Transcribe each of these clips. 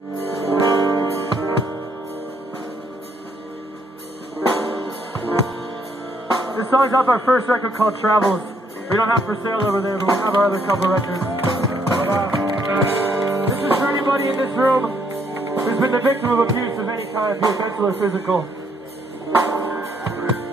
This song's off our first record called Travels. We don't have for sale over there, but we have our other couple records. Uh, this is for anybody in this room who's been the victim of abuse of any kind, be it mental or physical.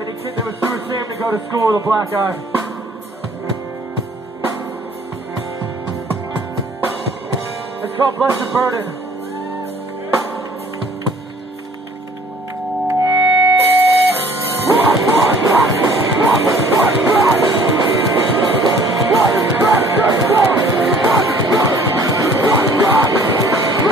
Any kid that was too ashamed to go to school with a black eye. It's called Blessed Burden.